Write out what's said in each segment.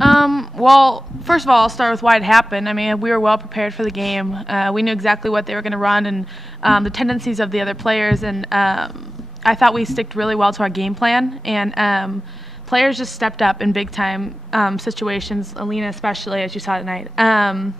Um, well, first of all, I'll start with why it happened. I mean, we were well prepared for the game. Uh, we knew exactly what they were going to run and um, the tendencies of the other players, and um, I thought we sticked really well to our game plan. And um, players just stepped up in big time um, situations. Alina, especially, as you saw tonight. Um,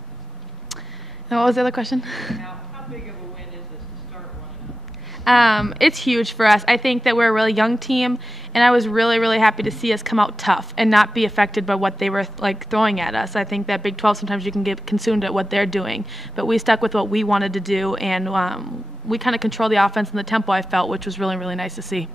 and what was the other question? Now, how big of a win is this to start one and oh? Um, it's huge for us. I think that we're a really young team, and I was really, really happy to see us come out tough and not be affected by what they were like throwing at us. I think that Big 12 sometimes you can get consumed at what they're doing, but we stuck with what we wanted to do, and um, we kind of control the offense and the tempo. I felt, which was really, really nice to see.